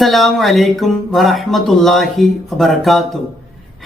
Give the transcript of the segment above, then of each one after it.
അസ്സലാമു അലൈക്കും വറഹ്മത്തുള്ളാഹി വബർക്കാത്തു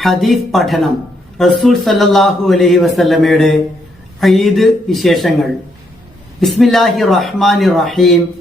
ഹദീസ് പഠനം. റസൂൽ സല്ലല്ലാഹു അലൈഹി വസല്ലമയുടെ ഈദ് വിശേഷങ്ങൾ. ബിസ്മില്ലാഹി റഹ്മാനി റഹീം.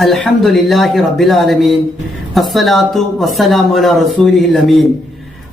അൽഹംദുലില്ലാഹി റബ്ബിൽ ആലമീൻ. അസ്സലാത്തു വസ്സലാമു അലാ റസൂലിഹിൽ അമീൻ.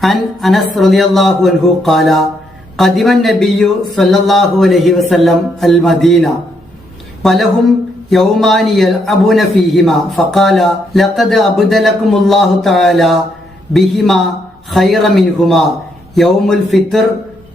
അൻ അനസ് റളിയല്ലാഹു അൻഹു ഖാല ഖദിമൻ നബിയു സല്ലല്ലാഹു അലൈഹി വസല്ലം അൽ മദീന. വലഹും يومان يلعبون فيهما فقال لقد أبدلكم الله تعالى بهما خير منهما يوم الفطر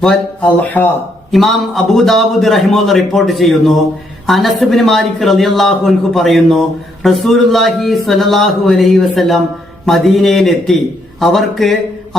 والأضحى ഇമാം അബൂദാബുദ് റഹിമുള്ള റിപ്പോർട്ട് ചെയ്യുന്നു അനസ്ബിൻ മാലിക് റളിയല്ലാഹു അൻഹു പറയുന്നു റസൂലുള്ളാഹി സ്വല്ലല്ലാഹു അലൈഹി വസല്ലം മദീനയിലെത്തി അവർക്ക്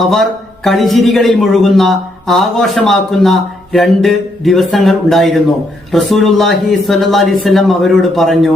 അവർ കളിചിരികളിൽ മുഴുകുന്ന ആഘോഷമാക്കുന്ന രണ്ട് ദിവസങ്ങൾ ഉണ്ടായിരുന്നു. റസൂലുല്ലാഹി സ്വല്ലല്ലാഹി അലൈഹി വസല്ലം അവരോട് പറഞ്ഞു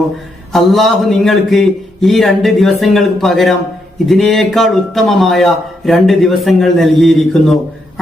അള്ളാഹു നിങ്ങൾക്ക് ഈ രണ്ട് ദിവസങ്ങൾക്ക് പകരം ഇതിനേക്കാൾ ഉത്തമമായ രണ്ട് ദിവസങ്ങൾ നൽകിയിരിക്കുന്നു.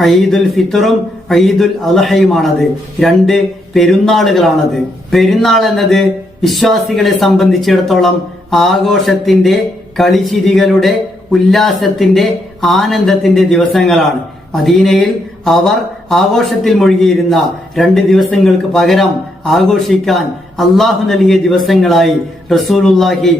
ഈദുൽ ഫിത്തറും ഈദുൽ അലഹയുമാണത് രണ്ട് പെരുന്നാളുകളാണത്. പെരുന്നാൾ എന്നത് വിശ്വാസികളെ സംബന്ധിച്ചിടത്തോളം ആഘോഷത്തിന്റെ കളിചിരികളുടെ ഉല്ലാസത്തിന്റെ ആനന്ദത്തിന്റെ ദിവസങ്ങളാണ്. മദീനയിൽ അവർ ആഘോഷത്തിൽ മുഴുകിയിരുന്ന രണ്ട് ദിവസങ്ങൾക്ക് പകരം ആഘോഷിക്കാൻ അള്ളാഹു നൽകിയ ദിവസങ്ങളായി റസൂലുല്ലാഹി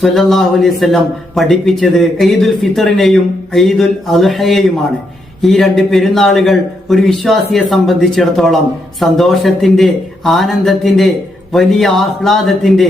സ്വല്ലല്ലാഹു അലൈഹി വസല്ലം പഠിപ്പിച്ചത് ഈദുൽ ഫിത്തറിനെയും ഈദുൽ അലഹയെയുമാണ് ഈ രണ്ട് പെരുന്നാളുകൾ ഒരു വിശ്വാസിയെ സംബന്ധിച്ചിടത്തോളം സന്തോഷത്തിന്റെ ആനന്ദത്തിന്റെ വലിയ ആഹ്ലാദത്തിന്റെ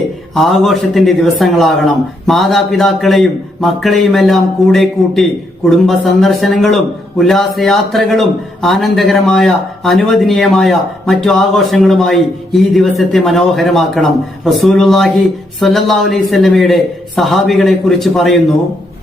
ആഘോഷത്തിന്റെ ദിവസങ്ങളാകണം. മാതാപിതാക്കളെയും മക്കളെയുമെല്ലാം കൂടെ കൂട്ടി കുടുംബ സന്ദർശനങ്ങളും ഉല്ലാസയാത്രകളും ആനന്ദകരമായ അനുവദനീയമായ മറ്റു ആഘോഷങ്ങളുമായി ഈ ദിവസത്തെ മനോഹരമാക്കണം. റസൂലുല്ലാഹി സ്വല്ലല്ലാഹു അലൈഹി സ്വലമയുടെ സഹാബികളെ കുറിച്ച് പറയുന്നു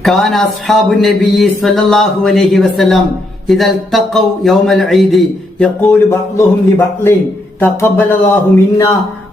കാൻ അസ്ഹാബു നബി സ്വല്ലല്ലാഹു അലൈഹി വസല്ലം ഇദൽ തഖൗ യൗമൽ ഈദി യഖൂലു ബഅ്ലുഹും ലിബഅ്ലിൻ തഖബ്ബലല്ലാഹു മിന്നാ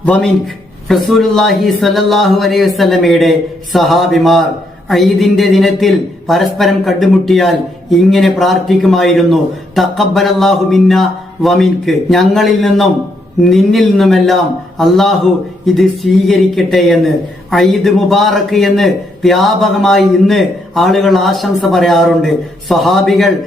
വമിൻക് റസൂലുല്ലാഹി സ്വല്ലല്ലാഹു അലൈഹി വസല്ലമയുടെ സഹാബിമാർ ഐദിന്റെ ദിനത്തിൽ പരസ്പരം കണ്ടുമുട്ടിയാൽ ഇങ്ങനെ പ്രാർത്ഥിക്കുമായിരുന്നു. തഖബ്ബലല്ലാഹു മിന്ന വമിൻക്ക്. ഞങ്ങളിൽ നിന്നും നിന്നിൽ നിന്നുമെല്ലാം അള്ളാഹു ഇത് സ്വീകരിക്കട്ടെ എന്ന്. ഐദ് മുബാറക് എന്ന് വ്യാപകമായി ഇന്ന് ആളുകൾ ആശംസ പറയാറുണ്ട്. സ്വഹാബികൾ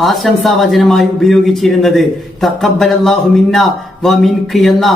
ആശംസാവചനമായി ഉപയോഗിച്ചിരുന്നത് തക്കബലാഹു മിന്ന വ എന്ന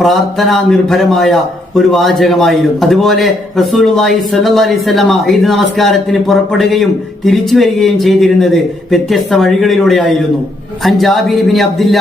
പ്രാർത്ഥനാ നിർഭരമായ ഒരു വാചകമായിരുന്നു. അതുപോലെ റസൂലുള്ളാഹി സ്വല്ലല്ലാഹി അലൈഹി വസല്ലമ ഈദ് നമസ്കാരത്തിന് പുറപ്പെടുകയും തിരിച്ചു വരികയും ചെയ്തിരുന്നത് വ്യത്യസ്ത വഴികളിലൂടെയായിരുന്നു. അൻ ജാബിർ ബിൻ അബ്ദുല്ല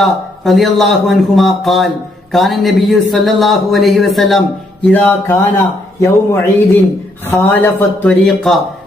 റളിയല്ലാഹു അൻഹുമാ ഖാൽ കാന നബിയു സ്വല്ലല്ലാഹു അലൈഹി വസല്ലം ഇദാ കാന യൗമു ഈദിൻ ഖാലഫ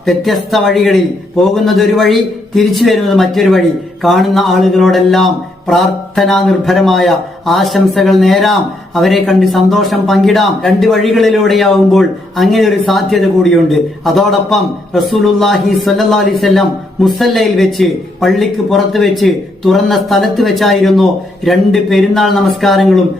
വ്യത്യസ്ത വഴികളിൽ പോകുന്നത് ഒരു വഴി തിരിച്ചു വരുന്നത് മറ്റൊരു വഴി. കാണുന്ന ആളുകളോടെല്ലാം പ്രാർത്ഥനാ നിർഭരമായ ആശംസകൾ നേരാം. അവരെ കണ്ട് സന്തോഷം പങ്കിടാം. രണ്ട് വഴികളിലൂടെയാവുമ്പോൾ അങ്ങനെ ഒരു സാധ്യത കൂടിയുണ്ട്. അതോടൊപ്പം റസൂലുല്ലാഹി സല്ലാ അലിസ്ല്ലാം മുസല്ലയിൽ വെച്ച് പള്ളിക്ക് പുറത്ത് വെച്ച് തുറന്ന സ്ഥലത്ത് വെച്ചായിരുന്നു രണ്ട് പെരുന്നാൾ നമസ്കാരങ്ങളും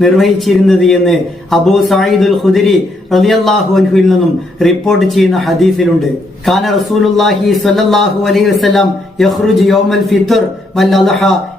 നിർവഹിച്ചിരുന്നത് എന്ന് അബൂ സായിദുൽ ഹുദിരി റളിയല്ലാഹു അൻഹുവിൽ നിന്നും റിപ്പോർട്ട് ചെയ്യുന്ന ഹദീസിലുണ്ട്. കാന റസൂലുള്ളാഹി സ്വല്ലല്ലാഹു അലൈഹി വസല്ലം യഖ്റുജു യൗമൽ ഫിത്ർ വൽ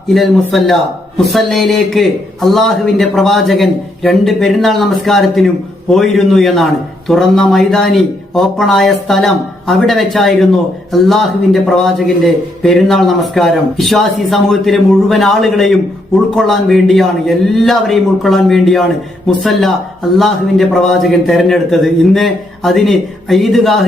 ഇലൽ മുസല്ല. മുസല്ലയിലേക്ക് അള്ളാഹുവിന്റെ പ്രവാചകൻ രണ്ട് പെരുന്നാൾ നമസ്കാരത്തിനും പോയിരുന്നു എന്നാണ്. തുറന്ന മൈതാനി ഓപ്പണായ സ്ഥലം അവിടെ വെച്ചായിരുന്നു അള്ളാഹുവിന്റെ പ്രവാചകന്റെ പെരുന്നാൾ നമസ്കാരം. വിശ്വാസി സമൂഹത്തിലെ മുഴുവൻ ആളുകളെയും ഉൾക്കൊള്ളാൻ വേണ്ടിയാണ് എല്ലാവരെയും ഉൾക്കൊള്ളാൻ വേണ്ടിയാണ് മുസല്ല അള്ളാഹുവിന്റെ പ്രവാചകൻ തെരഞ്ഞെടുത്തത്. ഇന്ന് അതിന് ഈദ്ഗാഹ്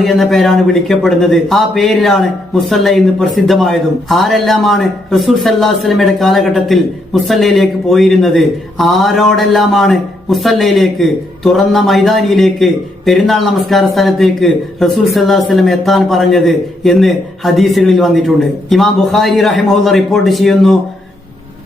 എന്ന പേരാണ് വിളിക്കപ്പെടുന്നത്. ആ പേരിലാണ് മുസല്ല ഇന്ന് പ്രസിദ്ധമായതും. ആരെല്ലാമാണ് റസൂൽ സല്ലാഹു വസ്ലമയുടെ കാലഘട്ടത്തിൽ മുസല്ലയിലേക്ക് പോയിരുന്നത്? ആരോടെല്ലാമാണ് മുസല്ലയിലേക്ക് തുറന്ന മൈതാനിയിലേക്ക് പെരുന്നാൾ നമസ്കാര സ്ഥലത്തേക്ക് റസൂൽ സല്ലാ വസ്ലം എത്താൻ പറഞ്ഞത് എന്ന് ഹദീസുകളിൽ വന്നിട്ടുണ്ട് ഇമാം ബുഖാരി റഹിമുള്ള റിപ്പോർട്ട് ചെയ്യുന്നു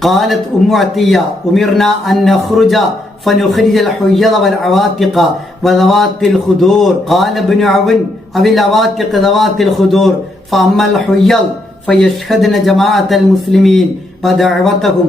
قالت أم عطية أمرنا أن نخرج فنخرج الحيض والعواتق وذوات الخدور قال ابن عون أو العواتق ذوات الخدور فأما الحيض فيشهدن جماعة المسلمين ഫദഅവതഹും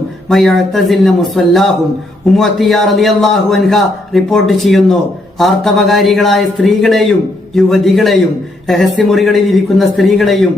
റളിയല്ലാഹു അൻഹ റിപ്പോർട്ട് ചെയ്യുന്നു ആർത്തവകാരികളായ സ്ത്രീകളെയും യുവതികളെയും രഹസ്യമുറികളിൽ ഇരിക്കുന്ന സ്ത്രീകളെയും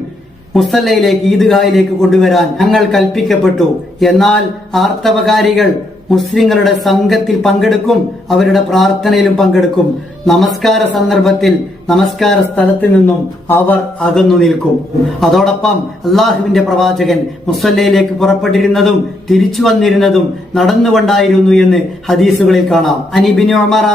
മുസല്ലയിലേക്ക് ഈദ്ഗാഹിലേക്ക് കൊണ്ടുവരാൻ ഞങ്ങൾ കൽപ്പിക്കപ്പെട്ടു. എന്നാൽ ആർത്തവകാരികൾ മുസ്ലിങ്ങളുടെ സംഘത്തിൽ പങ്കെടുക്കും അവരുടെ പ്രാർത്ഥനയിലും പങ്കെടുക്കും നമസ്കാര സന്ദർഭത്തിൽ നമസ്കാര സ്ഥലത്ത് നിന്നും അവർ അകന്നു നിൽക്കും അതോടൊപ്പം അള്ളാഹുവിന്റെ പ്രവാചകൻ മുസല്ലയിലേക്ക് പുറപ്പെട്ടിരുന്നതും തിരിച്ചു വന്നിരുന്നതും നടന്നുകൊണ്ടായിരുന്നു എന്ന് ഹദീസുകളിൽ കാണാം അനിബിൻ ഉമർ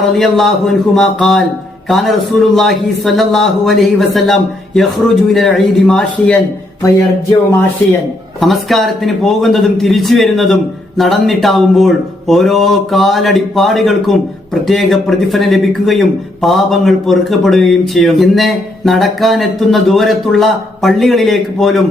റളിയല്ലാഹു അൻഹുമാ ഖാൽ كان رسول الله صلى الله عليه وسلم يخرج الى العيد ماشيا فيرجع ماشيا നമസ്കാരത്തിന് പോകുന്നതും തിരിച്ചു വരുന്നതും നടന്നിട്ടാവുമ്പോൾ ഓരോ കാലടിപ്പാടുകൾക്കും പ്രത്യേക പ്രതിഫലം ലഭിക്കുകയും പാപങ്ങൾ പൊറുക്കപ്പെടുകയും ചെയ്യും. ഇന്ന് നടക്കാനെത്തുന്ന ദൂരത്തുള്ള പള്ളികളിലേക്ക് പോലും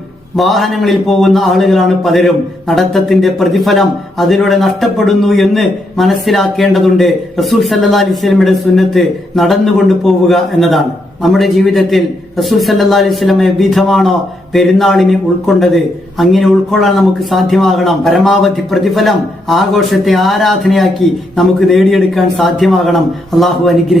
വാഹനങ്ങളിൽ പോകുന്ന ആളുകളാണ് പലരും. നടത്തത്തിന്റെ പ്രതിഫലം അതിലൂടെ നഷ്ടപ്പെടുന്നു എന്ന് മനസ്സിലാക്കേണ്ടതുണ്ട്. റസൂൽ സല്ലാ അലിസ്ലമിയുടെ സുന്നത്ത് നടന്നുകൊണ്ട് പോവുക എന്നതാണ്. നമ്മുടെ ജീവിതത്തിൽ റസൂൽ സല്ലാ അലിസ്ലമെ വിധമാണോ പെരുന്നാളിനെ ഉൾക്കൊണ്ടത്? അങ്ങനെ ഉൾക്കൊള്ളാൻ നമുക്ക് സാധ്യമാകണം. പരമാവധി പ്രതിഫലം ആഘോഷത്തെ ആരാധനയാക്കി നമുക്ക് നേടിയെടുക്കാൻ സാധ്യമാകണം. അള്ളാഹു അനുഗ്രഹി